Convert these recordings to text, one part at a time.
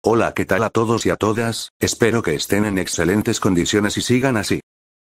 Hola, ¿qué tal a todos y a todas? Espero que estén en excelentes condiciones y sigan así.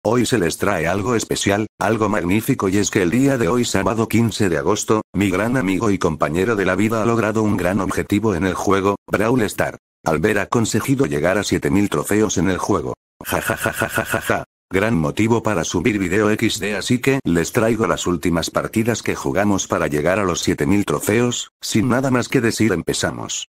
Hoy se les trae algo especial, algo magnífico y es que el día de hoy sábado 15 de agosto, mi gran amigo y compañero de la vida ha logrado un gran objetivo en el juego, Brawl Star. Al ver ha conseguido llegar a 7000 trofeos en el juego. Ja ja ja ja ja ja ja. Gran motivo para subir video XD así que les traigo las últimas partidas que jugamos para llegar a los 7000 trofeos, sin nada más que decir empezamos.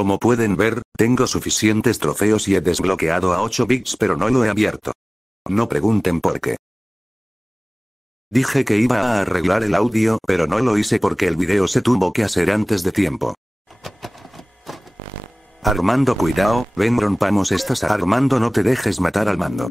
Como pueden ver, tengo suficientes trofeos y he desbloqueado a 8 bits pero no lo he abierto. No pregunten por qué. Dije que iba a arreglar el audio, pero no lo hice porque el video se tuvo que hacer antes de tiempo. Armando cuidado, ven rompamos estas Armando no te dejes matar al mando.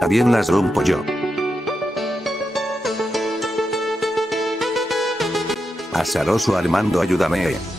También las rompo yo. Azaroso Armando ayúdame.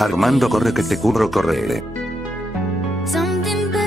Armando corre que te cubro corre.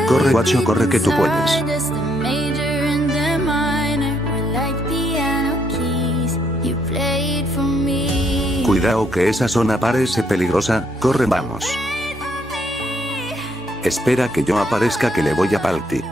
Corre, guacho, corre, que tú puedes. Cuidado que esa zona parece peligrosa, corre vamos. Espera que yo aparezca que le voy a the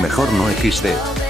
Mejor no XD.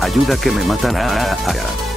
Ayuda que me matan. Ah, ah, ah, ah.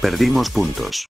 Perdimos puntos.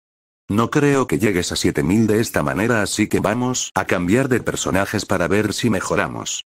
No creo que llegues a 7000 de esta manera así que vamos a cambiar de personajes para ver si mejoramos.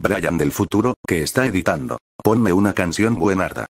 Brian del futuro, que está editando. Ponme una canción buenarda.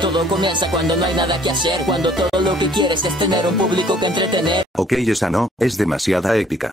Todo comienza cuando no hay nada que hacer, cuando todo lo que quieres es tener un público que entretener. Ok, esa no, es demasiada épica.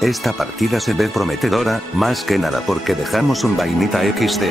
Esta partida se ve prometedora, más que nada porque dejamos un vainita XD.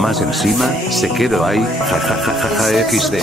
Más encima, se quedó ahí, jajajajaja XD.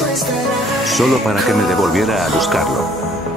Solo para que me devolviera a buscarlo.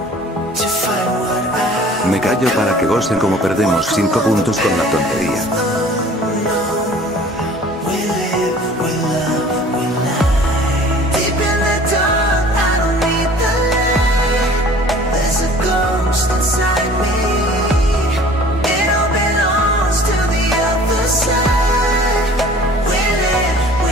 Me callo para que gocen como perdemos 5 puntos con la tontería.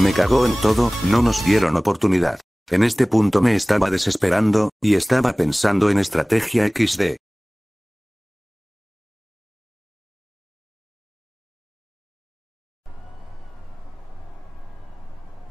Me cagó en todo, no nos dieron oportunidad. En este punto me estaba desesperando, y estaba pensando en estrategia XD.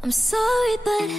I'm sorry, but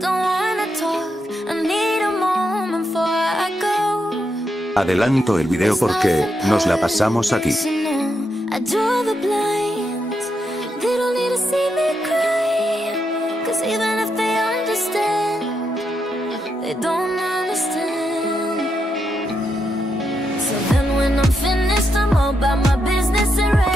don't wanna talk. I need a moment before I go. Adelanto el video porque nos la pasamos aquí.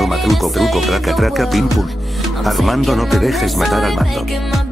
Toma truco, truco, traca, traca, pim pum. Armando, no te dejes matar al mando.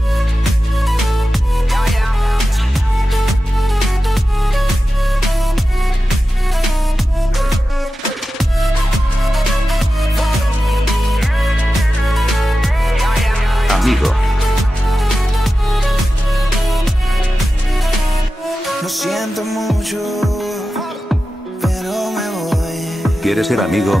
¿Quieres ser amigo?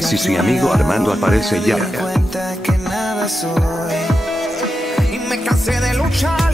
Si sí, amigo Armando aparece ya. Y me cansé de luchar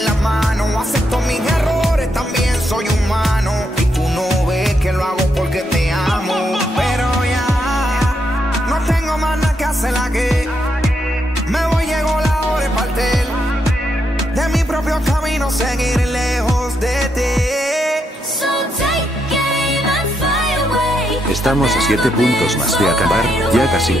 Estamos a 7 puntos más de acabar, ya casi.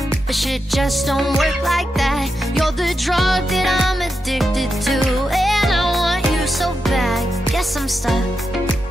but shit just don't work like that. You're the drug that I'm addicted to, and I want you so bad. Guess I'm stuck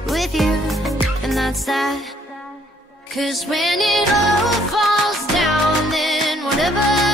with you, and that's that. Cause when it all falls down, then whatever.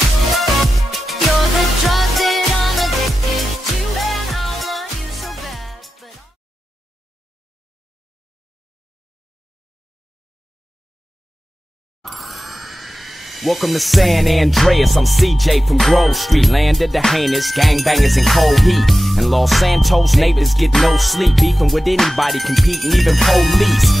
Welcome to San Andreas, I'm CJ from Grove Street, land of the heinous, gangbangers in cold heat. And Los Santos neighbors get no sleep, beefing with anybody, competing, even police.